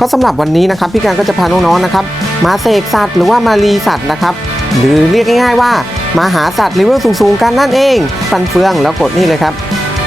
ก็สำหรับวันนี้นะครับพี่การก็จะพาน้องๆนะครับมาเสกสัตว์หรือว่ามารีสัตว์นะครับหรือเรียกง่าย ๆ ว่ามาหาสัตว์เลเวลสูงๆกันนั่นเองฟันเฟืองแล้วกดนี่เลยครับ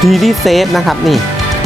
TD Save นะครับนี่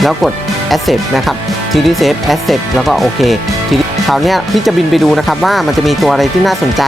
แล้วกด Asset นะครับ TD Save Asset แล้วก็โอเคทีคราวนี้พี่จะบินไปดูนะครับว่ามันจะมีตัวอะไรที่น่าสนใจ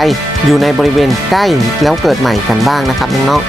อยู่ในบริเวณใกล้แล้วเกิดใหม่กันบ้างนะครับน้อง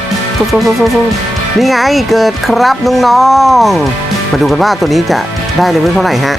ๆนี่ไงเกิดครับน้องๆมาดูกันว่าตัวนี้จะได้เลเวลเท่าไหร่ฮะ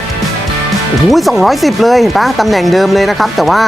โอ้โห210 เลยเห็นปะตำแหน่งเดิมเลยนะครับ แต่ว่า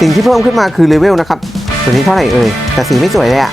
สิ่งที่เพิ่มขึ้นมาคือเลเวลนะครับ ตัวนี้เท่าไหร่เอ่ย แต่สีไม่สวยเลยอะ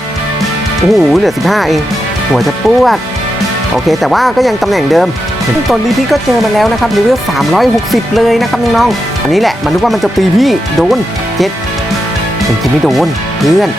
โอ้โห เหลือ 15 เอง หัวจะปวด โอเค แต่ว่าก็ยังตำแหน่งเดิมตอนนี้พี่ก็เจอมันแล้วนะครับเลเวล360 เลยนะครับน้องๆ อันนี้แหละ มันนึกว่ามันจะตีพี่โดนเจ็ดจริงไม่โดนเพื่อน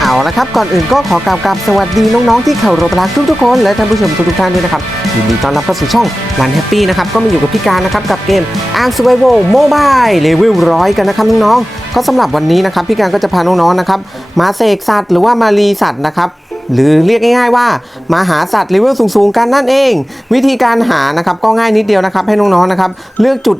เอาละครับ ก่อนอื่นก็ขอกล่าวกับสวัสดีน้องๆที่เคารพรักทุกๆคน และท่านผู้ชมทุกๆท่านด้วยนะครับ ยินดีต้อนรับเข้าสู่ช่องวันแฮปปี้นะครับ ก็มาอยู่กับพี่การนะครับ กับเกม Ark Survival Mobile เลเวลร้อยกันนะครับน้องๆก็สำหรับวันนี้นะครับ พี่การก็จะพาน้องๆนะครับ มาเสกสัตว์หรือว่ามารีสัตว์นะครับ หรือเรียกง่ายๆว่ามาหาสัตว์เลเวลสูงๆกันนั่นเอง วิธีการหานะครับก็ง่ายนิดเดียวนะครับให้น้องๆนะครับเลือกจุด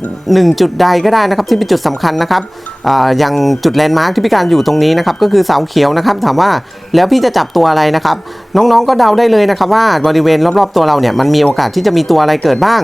1 จุดใดก็ได้นะครับที่เป็นจุดสำคัญนะครับออย่างจุดแลนด์มาร์คที่พี่การอยู่ตรงนี้นะครับก็คือเสาเขียวนะครับถามว่าแล้วพี่จะจับตัวอะไรนะครับน้องๆก็เดาได้เลยนะครับว่าบริเวณรอบๆตัวเราเนี่ยมันมีโอกาสที่จะมีตัวอะไรเกิดบ้าง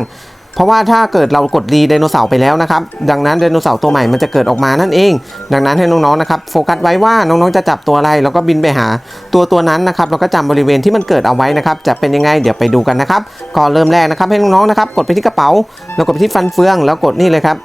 เพราะว่าถ้าเกิดเรากดรีไดโนเสาร์ไปแล้วนะครับ ดังนั้นไดโนเสาร์ตัวใหม่มันจะเกิดออกมานั่นเอง ดังนั้นให้น้องๆนะครับโฟกัสไว้ว่าน้องๆจะจับตัวอะไรแล้วก็บินไปหาตัวตัวนั้นนะครับแล้วก็จำบริเวณที่มันเกิดเอาไว้นะครับจะเป็นยังไงเดี๋ยวไปดูกันนะครับก่อนเริ่มแรกนะครับให้น้องๆนะครับกดไปที่กระเป๋า แล้วกดไปที่ฟันเฟือง แล้วกดนี่เลยครับ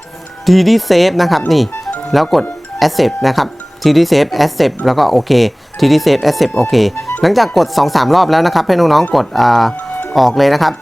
TD Save นะครับนี่ แล้วกด Asset นะครับ TD Save Asset แล้วก็โอเค TD Save Asset โอเค หลังจากกด 2-3 รอบแล้วนะครับให้น้องๆกดอ่าออกเลยนะครับ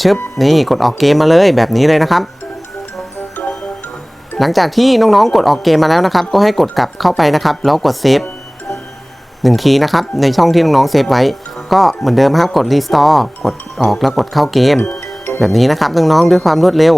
ชึบนี่กดออกเกมมาเลยแบบนี้เลยนะครับ หลังจากที่น้องๆ กดออกเกมมาแล้วนะครับ ก็ให้กดกลับเข้าไปนะครับ แล้วกดเซฟหนึ่งคีนะครับ ในช่องที่น้องๆเซฟไว้ ก็เหมือนเดิมครับกดรีสตอร์กดออกแล้วกดเข้าเกม แบบนี้นะครับน้องๆด้วยความรวดเร็ว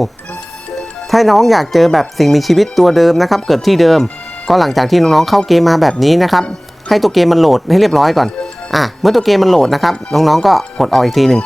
ถ้าน้องอยากเจอแบบสิ่งมีชีวิตตัวเดิมนะครับ เกิดที่เดิม ก็หลังจากที่น้องๆเข้าเกมมาแบบนี้นะครับให้ตัวเกมมันโหลดให้เรียบร้อยก่อนอะเมื่อตัวเกมมันโหลดนะครับน้องๆก็กดออกอีกทีหนึ่ง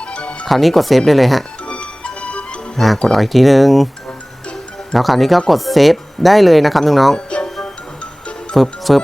คราวนี้กดเซฟได้เลยฮะอ่ากดออกอีกทีนึง แล้วคราวนี้ก็กดเซฟได้เลยนะครับน้องๆฟึบฟึบ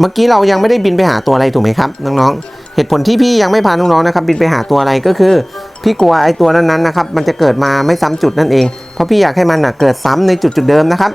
เมื่อกี้เรายังไม่ได้บินไปหาตัวอะไรถูกไหมครับน้องๆ เหตุผลที่พี่ยังไม่พาน้องๆนะครับบินไปหาตัวอะไรก็คือ พี่กลัวไอ้ตัวนั้นๆนะครับมันจะเกิดมาไม่ซ้ำจุดนั่นเอง เพราะพี่อยากให้มันนะเกิดซ้ำในจุดจุดเดิมนะครับ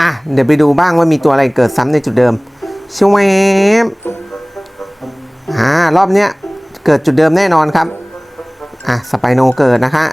อะเดี๋ยวไปดูบ้างว่ามีตัวอะไรเกิดซ้ำในจุดเดิมช่วบอ่ารอบเนี้ย เกิดจุดเดิมแน่นอนครับ อะสไปโนเกิดนะคะ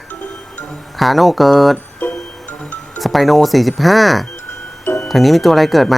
คาโนเกิด สไปโน 45 ทางนี้มีตัวอะไรเกิดไหม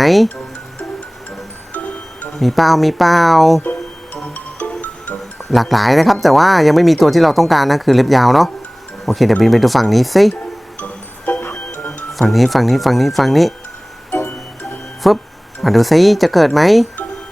มีเป้ามีเป้าหลากหลายนะครับ แต่ว่ายังไม่มีตัวที่เราต้องการนะคือเล็บยาวเนาะโอเคเดี๋ยวบินไปดูฝั่งนี้สิฝั่งนี้ฝั่งนี้ฝั่งนี้ฝั่งนี้ฟึบมาดูซิจะเกิดไหม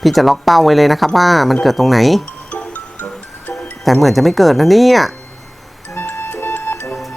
พี่จะล็อกเป้าไว้เลยนะครับว่ามันเกิดตรงไหน แต่เหมือนจะไม่เกิดนะเนี่ย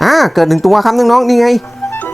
อ่าเกิดหนึ่งตัวครับน้องๆนี่ไง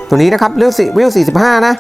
ตัวนี้นะครับเลเวลสี่เลเวลสี่สิบห้านะ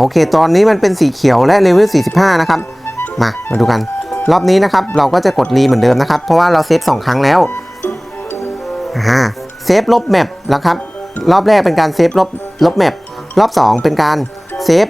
โอเค ตอนนี้มันเป็นสีเขียวและเลเวลสี่สิบห้านะครับ มามาดูกัน รอบนี้นะครับ เราก็จะกดรีเหมือนเดิมนะครับ เพราะว่าเราเซฟสองครั้งแล้วอ่าเซฟลบแมปแล้วครับ รอบแรกเป็นการเซฟลบลบแมปรอบ 2 เป็นการเซฟ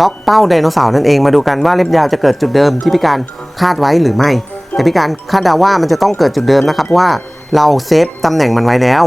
ล็อกเป้าไดโนเสาร์นั่นเองมาดูกันว่าเล็บยาวจะเกิดจุดเดิมที่พี่การคาดไว้หรือไม่ แต่พี่การคาดเดาว่ามันจะต้องเกิดจุดเดิมนะครับว่าเราเซฟตำแหน่งมันไว้แล้ว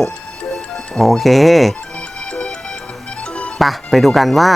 โอเคปะไปดูกันว่า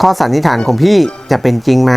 ข้อสันนิษฐานของพี่จะเป็นจริงไหม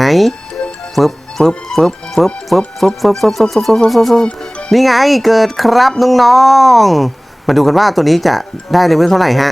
ฟึบฟึบฟึบฟึบฟึบฟึบฟึบฟึบฟึบฟึบฟึบฟึบฟึบฟึบนี่ไงเกิดครับน้องๆมาดูกันว่าตัวนี้จะได้เลเวลเท่าไหร่ฮะ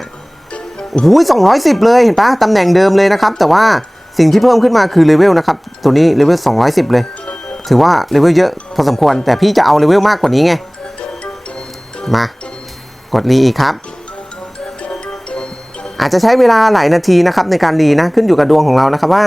โอ้โหสองร้อยสิบเลยเห็นปะตำแหน่งเดิมเลยนะครับ แต่ว่าสิ่งที่เพิ่มขึ้นมาคือเลเวลนะครับ ตัวนี้เลเวล210เลย ถือว่าเลเวลเยอะพอสมควร แต่พี่จะเอาเลเวลมากกว่านี้ไง มากดรีอีกครับ อาจจะใช้เวลาหลายนาทีนะครับในการรีนะขึ้นอยู่กับดวงของเรานะครับว่า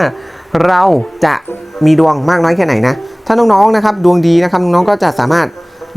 เราจะมีดวงมากน้อยแค่ไหนนะ ถ้าน้องๆนะครับดวงดีนะครับน้องก็จะสามารถ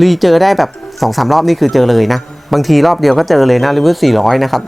รีเจอได้แบบ2อสรอบนี่คือเจอเลยนะ บางทีรอบเดียวก็เจอเลยนะเลเวล400 นะครับ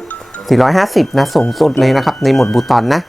450 นะสูงสุดเลยนะครับในหมดบูตอนนะ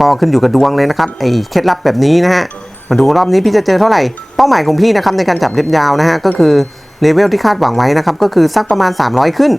ก็ขึ้นอยู่กับดวงเลยนะครับไอ้เคล็ดลับแบบนี้นะฮะ มาดูรอบนี้พี่จะเจอเท่าไหร่ เป้าหมายของพี่นะครับในการจับเล็บยาวนะฮะก็คือเลเวลที่คาดหวังไว้นะครับก็คือสักประมาณ 300 ขึ้น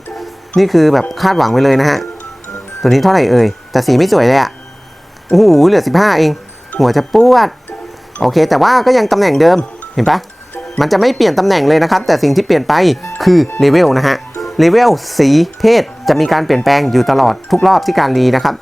นี่คือแบบคาดหวังไว้เลยนะฮะตัวนี้เท่าไหร่เอ่ยแต่สีไม่สวยเลยอะโอ้โหเหลือ 15 เอง หัวจะปวดโอเค แต่ว่าก็ยังตำแหน่งเดิมเห็นปะมันจะไม่เปลี่ยนตำแหน่งเลยนะครับ แต่สิ่งที่เปลี่ยนไปคือเลเวลนะฮะเลเวลสีเพศจะมีการเปลี่ยนแปลงอยู่ตลอดทุกรอบที่การรีนะครับ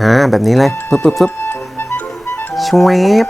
อ่าแบบนี้เลยปึ๊บปึ๊บปึ๊บ ชวบ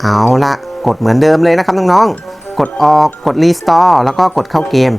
เอาละกดเหมือนเดิมเลยนะครับน้องๆ กดออกกดรีสตอร์แล้วก็กดเข้าเกม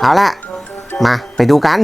เอาละมาไปดูกัน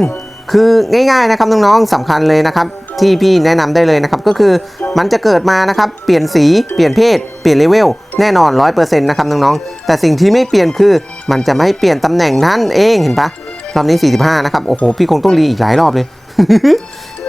คือง่ายๆนะครับน้องๆสำคัญเลยนะครับ ที่พี่แนะนำได้เลยนะครับก็คือมันจะเกิดมานะครับเปลี่ยนสีเปลี่ยนเพศ เปลี่ยนเลเวลแน่นอน 100%นะครับน้องๆ แต่สิ่งที่ไม่เปลี่ยนคือมันจะไม่เปลี่ยนตำแหน่งนั้นเองเห็นปะรอบนี้ 45 นะครับ โอ้โห พี่คงต้องรีอีกหลายรอบเลย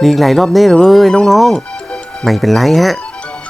อีกหลายรอบแน่เลยน้องๆ ไม่เป็นไรฮะ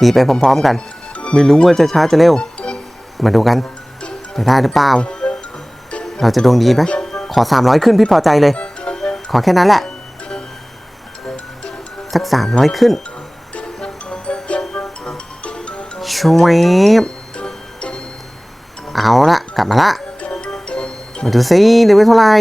รีไปพร้อม ๆ กัน ไม่รู้ว่าจะช้าจะเร็ว มาดูกันจะได้หรือเปล่า เราจะดวงดีไหมขอ 300 ขึ้นพี่พอใจเลย ขอแค่นั้นแหละ สัก 300 ขึ้นชวบเอาละกลับมาละ มาดูซิเลเวลเท่าไหร่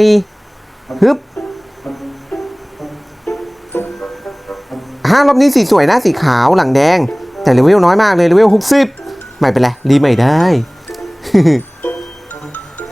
ฮึบ ห้ารอบนี้สีสวยนะสีขาวหลังแดง แต่เลเวลน้อยมากเลยเลเวล60ไม่เป็นไรรีใหม่ได้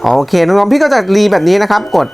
โอเคน้องๆพี่ก็จะรีแบบนี้นะครับ กด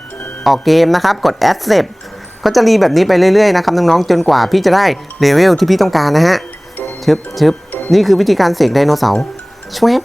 ออกเกมนะครับ กด accept ก็จะรีแบบนี้ไปเรื่อยๆนะครับน้องๆจนกว่าพี่จะได้เลเวลที่พี่ต้องการนะฮะชึบชึบนี่คือวิธีการเสกไดโนเสาร์ชวบ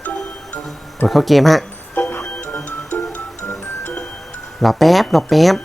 กดเข้าเกมฮะรอแป๊บรอแป๊บ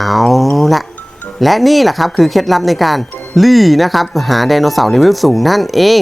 เอาละและนี่แหละครับคือเคล็ดลับในการลี่นะครับ หาไดโนเสาร์เลเวลสูงนั่นเอง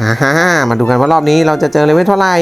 ฮ่าฮ่ามาดูกันว่ารอบนี้เราจะเจอเลเวลเท่าไหร่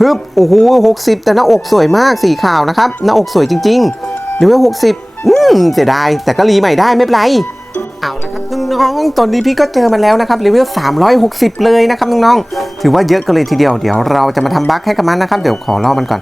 ฮึบโอ้โหหกสิบแต่หน้าอกสวยมากสีขาวนะครับหน้าอกสวยจริงๆเลเวลหกสิบอืมเสียดายแต่ก็รีใหม่ได้ไม่เป็นไรเอาละครับน้องๆตอนนี้พี่ก็เจอมาแล้วนะครับเลเวล360 เลยนะครับน้องๆถือว่าเยอะกันเลยทีเดียวเดี๋ยวเราจะมาทำบั๊กให้กับมันนะครับ เดี๋ยวขอล่อมันก่อน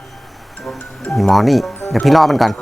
นี่มอนี่เดี๋ยวพี่ล่อมันก่อน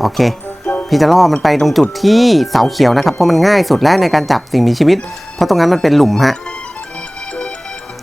โอเค พี่จะล่อมันไปตรงจุดที่เสาเขียวนะครับ เพราะมันง่ายสุดแล้วในการจับสิ่งมีชีวิต เพราะตรงนั้นมันเป็นหลุมฮะ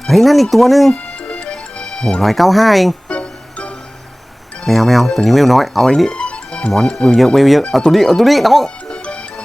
เฮ้ยนั่นอีกตัวหนึ่งโหร้อยเก้าห้าเองไม่เอาไม่เอาตัวนี้เวลน้อย เอาไอ้นี่หมอนเวลเยอะเวลเยอะ เอาตัวนี้ เอาตัวนี้น้อง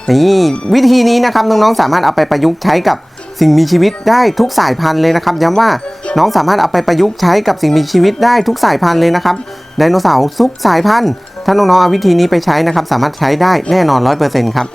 นี่วิธีนี้นะครับน้องๆสามารถเอาไปประยุกต์ใช้กับสิ่งมีชีวิตได้ทุกสายพันธุ์เลยนะครับย้ำว่าน้องสามารถเอาไปประยุกต์ใช้กับสิ่งมีชีวิตได้ทุกสายพันธุ์เลยนะครับไดโนเสาร์ทุกสายพันธุ์ ถ้าน้องๆเอาวิธีนี้ไปใช้นะครับ สามารถใช้ได้แน่นอน 100%ครับ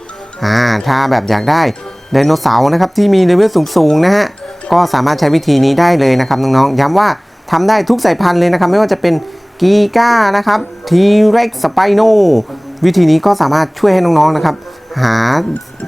อ่าถ้าแบบอยากได้ไดโนเสาร์นะครับที่มีเลเวลสูงๆนะฮะก็สามารถใช้วิธีนี้ได้เลยนะครับน้องๆย้ำว่าทำได้ทุกสายพันธุ์เลยนะครับ ไม่ว่าจะเป็นกีก้านะครับทีเร็กสไปโนวิธีนี้ก็สามารถช่วยให้น้องๆนะครับ หา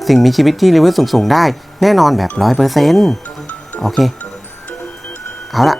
สิ่งมีชีวิตที่เลเวลสูงๆได้แน่นอนแบบ 100%โอเค เอาละ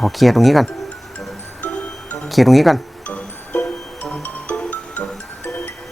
ขอเคลียร์ตรงนี้ก่อนเคลียร์ตรงนี้ก่อน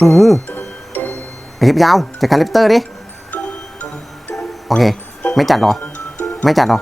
อือไอทิพยาวจัดการเลปเตอร์ดิ โอเค ไม่จัดหรอ ไม่จัดหรอ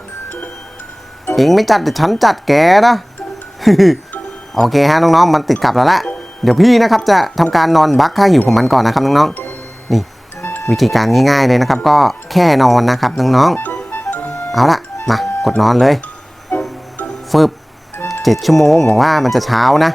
เองไม่จัดแต่ฉันจัดแกนะ โอเคฮะน้องๆ มันติดกลับแล้วละ เดี๋ยวพี่นะครับจะทำการนอนบักค่าหิวของมันก่อนนะครับน้องๆ นี่ วิธีการง่ายๆเลยนะครับ ก็แค่นอนนะครับน้องๆ เอาละมากดนอนเลยฟึบเจ็ดชั่วโมงบอกว่ามันจะเช้านะ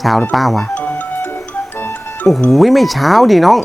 เช้าหรือเปล่าวะ โอ้โหไม่เช้าดิน้อง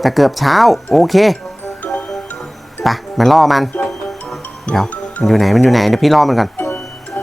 แต่เกือบเช้า โอเคไปมันล่อมัน เดี๋ยว มันอยู่ไหนมันอยู่ไหน เดี๋ยวพี่ล่อมันก่อน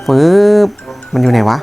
ฟึบมันอยู่ไหนวะ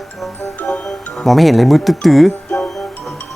มองไม่เห็นเลยมือตื้อ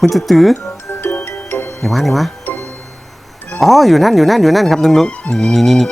มือตื้อไหนวะไหนวะอ๋ออยู่นั่นอยู่นั่นอยู่นั่นครับนึงๆนี่นี่นี่นี่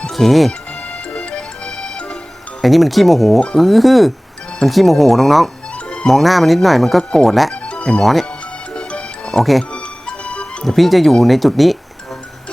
โอเคไอ้นี่มันขี้โมโหเออมันขี้โมโหน้องๆ มองหน้ามันนิดหน่อยมันก็โกรธแล้วไอ้หมอเนี่ย โอเค เดี๋ยวพี่จะอยู่ในจุดนี้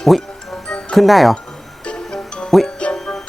อุ้ยขึ้นได้เหรอ อุ้ย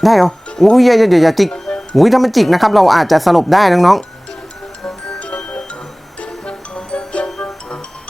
ได้เหรอ อุ้ยอย่าอย่าอย่าจิก อุ้ยถ้ามันจิกนะครับ เราอาจจะสลบได้น้องๆ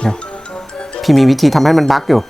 เดี๋ยวพี่มีวิธีทำให้มันบั๊กอยู่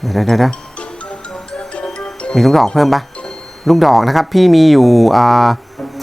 เดี๋ยวเดี๋ยวเดี๋ยวมีลูกดอกเพิ่มปะลูกดอกนะครับ พี่มีอยู่อ่า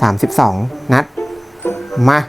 สามสิบสองนัด มา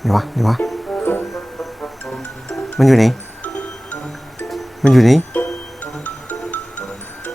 เดี๋ยววะ เดี๋ยววะ มันอยู่ไหน มันอยู่ไหน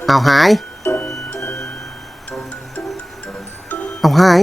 เอาหาย เอาหาย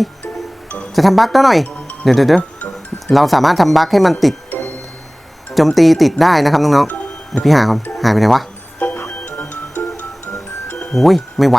จะทำบั๊กแล้วหน่อยเดี๋ยวเดี๋ยวเดี๋ยวเราสามารถทำบั๊กให้มันติดโจมตีติดได้นะครับน้องๆ เดี๋ยวพี่หาก่อนหายไปไหนวะโอ้ยไม่ไหว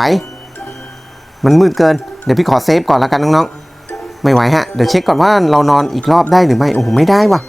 มันมืดเกิน เดี๋ยวพี่ขอเซฟก่อนแล้วกันน้องๆ ไม่ไหวฮะ เดี๋ยวเช็คก่อนว่าเรานอนอีกรอบได้หรือไม่ โอ้โหไม่ได้ว่ะ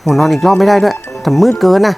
โอ้นอนอีกรอบไม่ได้ด้วยแต่มืดเกินนะ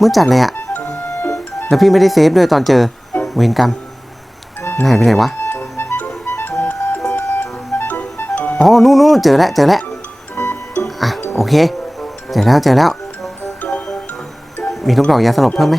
มืดจัดเลยอะแล้วพี่ไม่ได้เซฟด้วยตอนเจอเวรกรรมนายไปไหนวะอ๋อนู่นนู่นเจอแล้วเจอแล้วอะโอเค เจอแล้วเจอแล้ว มีลูกดอกยาสลบเพิ่มไหม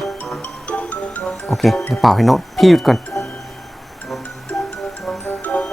โอเคเดี๋ยวเป่าให้น้ตพี่หยุดก่อน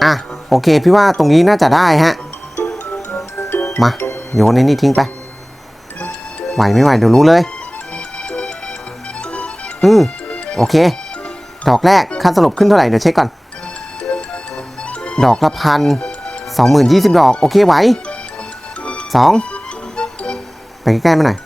อะโอเค พี่ว่าตรงนี้น่าจะได้ฮะ มา โยนในนี่ทิ้งไป ไหวไม่ไหวเดี๋ยวรู้เลยอือโอเค ดอกแรกค่าสลบขึ้นเท่าไหร่เดี๋ยวเช็คก่อน ดอกละพันสองหมื่นยี่สิบดอก โอเคไหวสองไปใกล้ๆมาหน่อย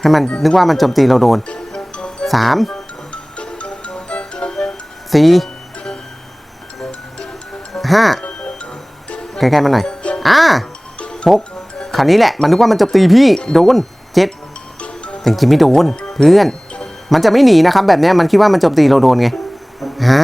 ให้มันนึกว่ามันโจมตีเราโดนสามสี่ห้าใกล้ๆมาหน่อยอ่าหกคราวนี้แหละ มันนึกว่ามันโจมตีพี่โดน แต่จริงไม่โดนเพื่อน มันจะไม่หนีนะครับ แบบนี้มันคิดว่ามันโจมตีเราโดนไงอ่า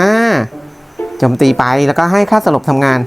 โจมตีไปแล้วก็ให้ค่าสลบทำงาน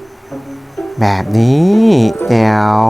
แบบนี้เดี๋ยว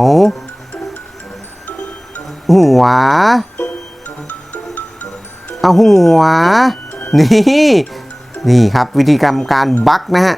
หัวเอาหัว นี่นี่ครับวิธีกรรมการบักนะฮะ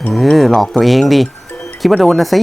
เออหลอกตัวเองดิคิดว่าโดนนะสิ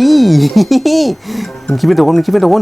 มันคิดว่าโดนมันคิดว่าโดน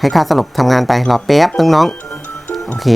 ให้ค่าสลบทำงานไปรอแป๊บน้องๆโอเค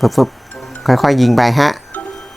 ฟึบฟึบค่อยๆยิงไปฮะ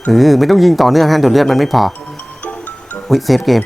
เออไม่ต้องยิงต่อเนื่องฮะเดี๋ยวเลือดมันไม่พออุ้ยเซฟเกม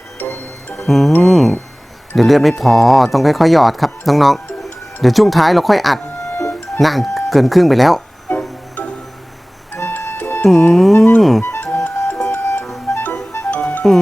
อืมเดี๋ยวเลือดไม่พอต้องค่อยๆหยอดครับน้องๆเดี๋ยวช่วงท้ายเราค่อยอัดนั่นเกินครึ่งไปแล้ว อืมอื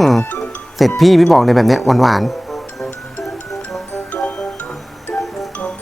มเสร็จพี่พี่บอกเลยแบบเนี้ยหวานห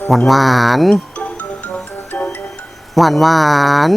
หวานหวานหวานหวาน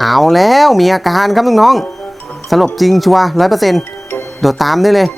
เอาแล้วมีอาการครับน้องๆสลบจริงชัวร้อยเปอร์เซ็นต์โดดตามได้เลย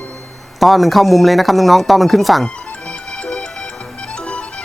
ตอนมันเข้ามุมเลยนะครับน้องๆตอนมันขึ้นฝั่ง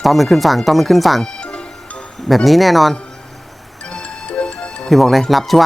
ตอนมันขึ้นฝั่ง ตอนมันขึ้นฝั่ง แบบนี้แน่นอน พี่บอกเลยรับชัว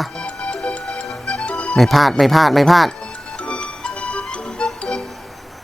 ไม่พลาดไม่พลาดไม่พลาด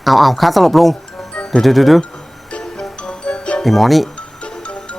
เอาเอาค่าสลบลงเดี๋ยวเดี๋ยวเดี๋ยว ไอหมอนี่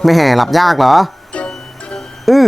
ไม่แห่หลับยากเหรอ อือ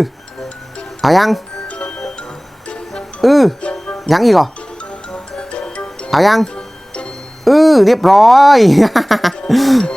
เอายัง อือยังอีกเหรอ เอายัง อือเรียบร้อย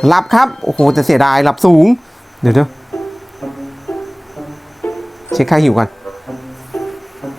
หลับครับ โอ้โหจะเสียดายหลับสูง เดี๋ยวเดี๋ยวเช็คค่าหิวก่อน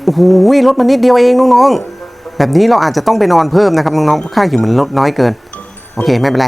โอ้โหลดมานิดเดียวเองน้องๆ แบบนี้เราอาจจะต้องไปนอนเพิ่มนะครับน้องๆเพราะค่าหิวมันลดน้อยเกิน โอเคไม่เป็นไร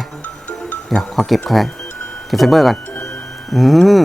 เดี๋ยวขอเก็บค่ ก็บไฟเบอร์ก่อน อืม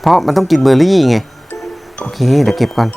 เพราะมันต้องกินเบอร์รี่ไง โอเค เดี๋ยวเก็บก่อน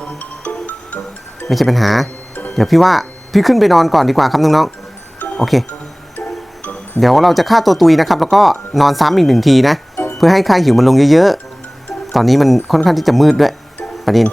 ไม่ใช่ปัญหา เดี๋ยวพี่ว่าพี่ขึ้นไปนอนก่อนดีกว่าครับน้องๆ โอเค เดี๋ยวเราจะฆ่าตัวตุยนะครับ แล้วก็นอนซ้ำอีกหนึ่งทีนะ เพื่อให้ค่าหิวมันลงเยอะๆ ตอนนี้มันค่อนข้างที่จะมืดด้วยประเด็น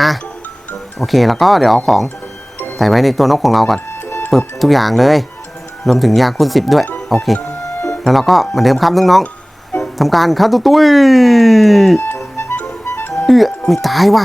อะ โอเค แล้วก็เดี๋ยวเอาของใส่ไว้ในตัวนกของเราก่อนปึบทุกอย่างเลย รวมถึงยาคูณสิบด้วย โอเค แล้วเราก็เหมือนเดิมครับน้องๆทำการฆ่าตัวตุ้ยเอื้อไม่ตายว่ะ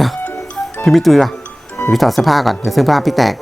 นะพี่ไม่ตุยว่ะเดี๋ยวพี่ถอดเสื้อผ้าก่อนเดี๋ยวเสื้อผ้าพี่แตก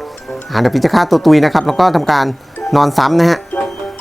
อ่าเดี๋ยวพี่จะฆ่าตัวตุยนะครับ แล้วก็ทำการนอนซ้ำนะฮะ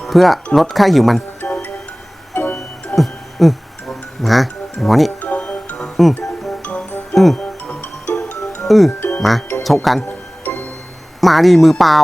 เพื่อลดค่าหิวมันอืมอืมมาหมอนี่อืมอืมอืมมาชกกัน มาดิมือเปล่า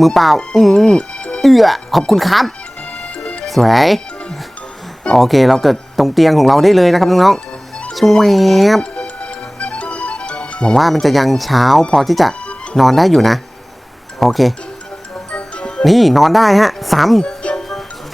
มือเปล่า อืมเอื้อขอบคุณครับ สวย โอเคเราเกิดตรงเตียงของเราได้เลยนะครับน้องๆช่วยบหวังว่ามันจะยังเช้าพอที่จะนอนได้อยู่นะ โอเค นี่นอนได้ฮะสาม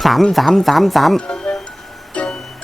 สามสามสามสาม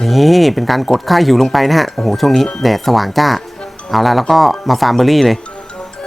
นี่เป็นการกดค่าหิวลงไปนะฮะ โอ้โห ช่วงนี้แดดสว่างจ้า เอาละแล้วก็มาฟาร์มเบอร์รี่เลย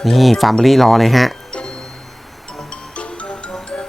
นี่ฟาร์มเบอร์รี่รอเลยฮะ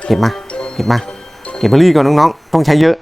เก็บมา เก็บมา เก็บเบอร์รี่ก่อนน้องๆ ต้องใช้เยอะ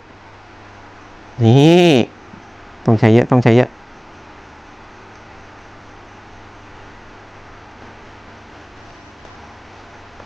นี่ต้องใช้เยอะต้องใช้เยอะ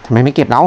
ทำไมไม่เก็บเรา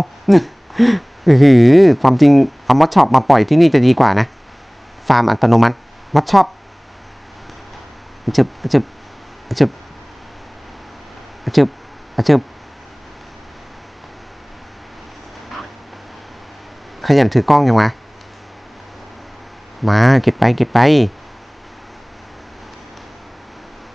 หือความจริงเอามัดช็อปมาปล่อยที่นี่จะดีกว่านะ ฟาร์มอัตโนมัติมัดช็อปจึบจึบจึบจึบจึบ ขยันถือกล้องยังวะ มาเก็บไปเก็บไป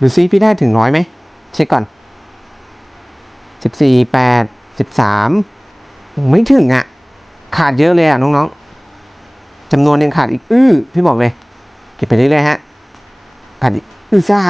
ดูซิพี่ได้ถึงร้อยไหมเช็คก่อนสิบสี่แปดสิบสามไม่ถึงอะ ขาดเยอะเลยอะน้องๆจำนวนยังขาดอีก อื้อ พี่บอกเลย เก็บไปเรื่อยๆฮะ ขาดอีก อื้อซ่า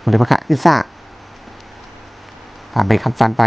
หมดเลยปะคะอื้อซ่าฟันไปครับฟันไป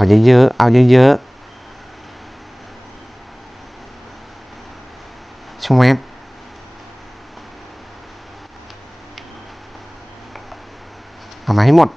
เอาเยอะๆ เอาเยอะๆชวบเอามาให้หมด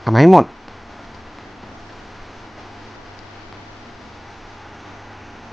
เอามาให้หมด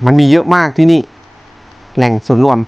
มันมีเยอะมากที่นี่ แหล่งส่วนรวม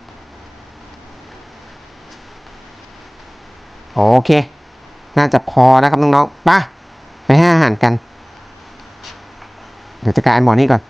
โอเค น่าจะพอนะครับน้องๆ ไป ไปให้อาหารกัน เดี๋ยวจะกลายหมอนี่ก่อน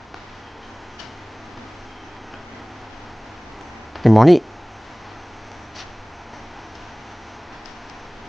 เป็นหมอนี่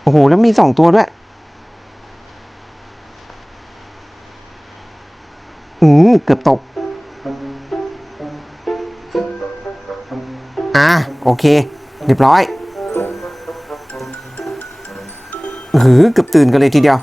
โอ้โห แล้วมีสองตัวด้วย อืม เกือบตก อะ โอเค เรียบร้อยหือเกือบตื่นกันเลยทีเดียว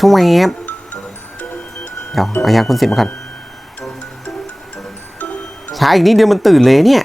ช่วบ เดี๋ยวเอายางคุณสิบมากันช้าอีกนิดเดียวมันตื่นเลยเนี่ย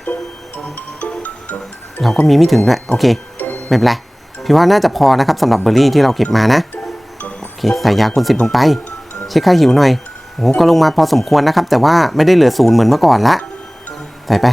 เราก็มีไม่ถึงด้วย โอเค ไม่เป็นไร พี่ว่าน่าจะพอนะครับสำหรับเบอร์รี่ที่เราเก็บมานะ โอเค ใส่ยาคุณสิบลงไป เช็คค่าหิวหน่อย โอ้โหก็ลงมาพอสมควรนะครับ แต่ว่าไม่ได้เหลือศูนย์เหมือนเมื่อก่อนละ ใส่ไป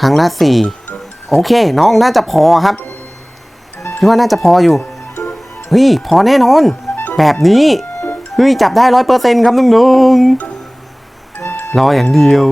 ครั้งละสี่โอเค น้องน่าจะพอครับ พี่ว่าน่าจะพออยู่ เฮ้ย พอแน่นอน แบบนี้ เฮ้ย จับได้ร้อยเปอร์เซ็นต์ครับน้องๆรออย่างเดียว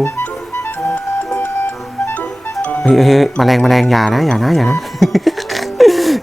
เฮ้ยเฮ้ยเฮ้ยแมลงแมลงอย่านะอย่านะอย่านะ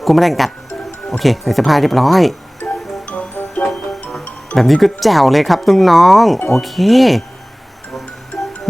กูแมลงกัด โอเค ใส่เสื้อผ้าเรียบร้อย แบบนี้ก็แจ๋วเลยครับน้องๆโอเค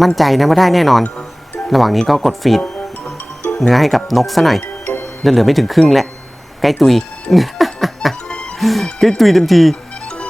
มั่นใจนะว่าได้แน่นอน ระหว่างนี้ก็กดฟีด เนื้อให้กับนกซะหน่อยเหลือไม่ถึงครึ่งแล้วใกล้ตุยใกล้ตุยเต็มที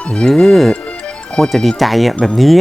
เออโคตรจะดีใจอะแบบนี้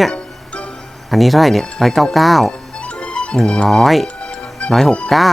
อันนี้เท่าไหร่เนี่ยร้อยเก้าเก้าหนึ่งร้อยร้อยหกเก้า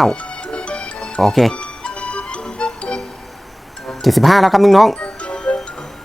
โอเคเจ็ดสิบห้าแล้วครับน้อง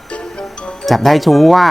ๆจับได้ชูว่า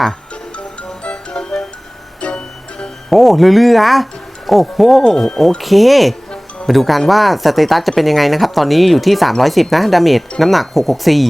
โอ้เรือๆโอ้โหโอเคมาดูกันว่าสเตตัสจะเป็นยังไงนะครับ ตอนนี้อยู่ที่ 310 นะ ดาเมจน้ำหนัก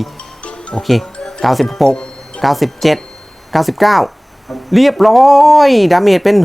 664 โอเค 96 97 99 เรียบร้อย ดาเมจเป็น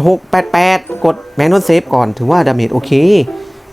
688 กดแมนนวลเซฟก่อนถือว่าดาเมจโอเค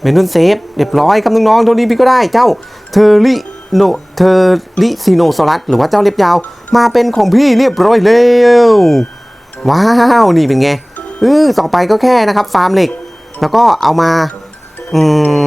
แมนนวลเซฟเรียบร้อยครับน้องๆตัวนี้พี่ก็ได้เจ้าเทอริโนเทอริซิโนซอรัสหรือว่าเจ้าเล็บยาวมาเป็นของพี่เรียบร้อยแล้วว้าวนี่เป็นไงเออต่อไปก็แค่นะครับฟาร์มเหล็ก แล้วก็เอามาอืม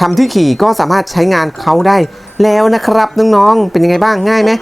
ทำที่ขี่ก็สามารถใช้งานเขาได้แล้วนะครับน้องๆเป็นยังไงบ้างง่ายไหม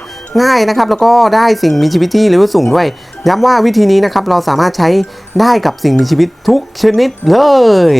ง่ายนะครับ แล้วก็ได้สิ่งมีชีวิตที่เลเวลสูงด้วย ย้ำว่าวิธีนี้นะครับเราสามารถใช้ได้กับสิ่งมีชีวิตทุกชนิดเลย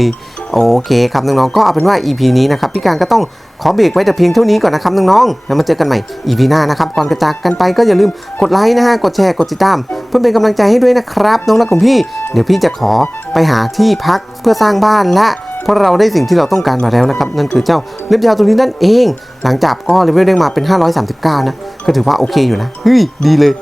โอเคครับน้องๆก็เอาเป็นว่า EP นี้นะครับพี่การก็ต้องขอเบรกไว้แต่เพียงเท่านี้ก่อนนะครับน้องๆแล้วมาเจอกันใหม่ EP หน้านะครับก่อนกระจากกันไปก็อย่าลืมกดไลค์นะฮะกดแชร์กดติดตาม เพื่อเป็นกำลังใจให้ด้วยนะครับน้องรักของพี่ เดี๋ยวพี่จะขอไปหาที่พักเพื่อสร้างบ้านและ เพราะเราได้สิ่งที่เราต้องการมาแล้วนะครับ นั่นคือเจ้าเล็บยาวตัวนี้นั่นเอง หลังจากก็เลเวลได้มาเป็น 539 นะ ก็ถือว่าโอเคอยู่นะเฮ้ยดีเลย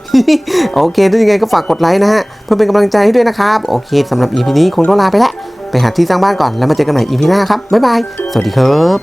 โอเคถ้ายังไงก็ฝากกดไลค์นะฮะ เพื่อเป็นกำลังใจให้ด้วยนะครับ โอเคสำหรับ EP นี้คงต้องลาไปแล้วไปหาที่สร้างบ้านก่อนแล้วมาเจอกันใหม่ EP หน้าครับบ๊ายบายสวัสดีครับ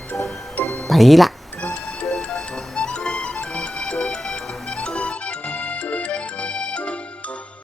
ไปละ